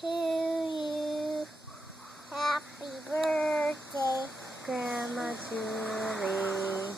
to you. Happy birthday, Grandma Julie.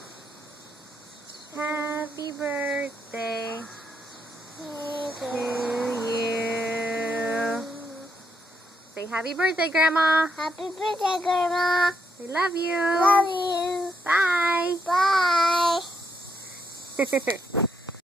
Happy birthday to you. Say happy birthday, Grandma. Happy birthday, Grandma. We love you. Love you. Bye. Bye.